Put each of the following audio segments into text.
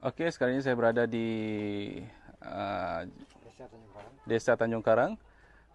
Okey, sekarang ini saya berada di uh, Desa Tanjung Karang,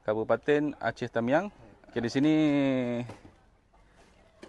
Kabupaten Aceh Tamiang. Okay, di sini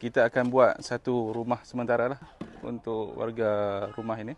kita akan buat satu rumah sementara lah untuk warga rumah ini.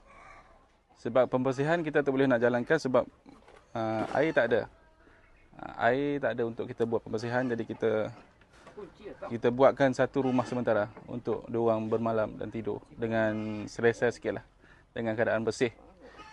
Sebab pembersihan kita tak boleh nak jalankan sebab uh, air tak ada. Uh, air tak ada untuk kita buat pembersihan jadi kita kita buatkan satu rumah sementara untuk diorang bermalam dan tidur dengan selesa sikit lah dengan keadaan bersih.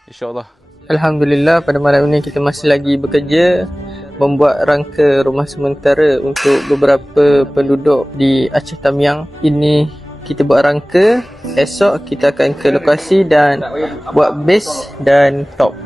InsyaAllah. Alhamdulillah pada malam ini kita masih lagi bekerja membuat rangka rumah sementara untuk beberapa penduduk di Aceh Tamiang. Ini kita buat rangka, esok kita akan ke lokasi dan buat base dan top.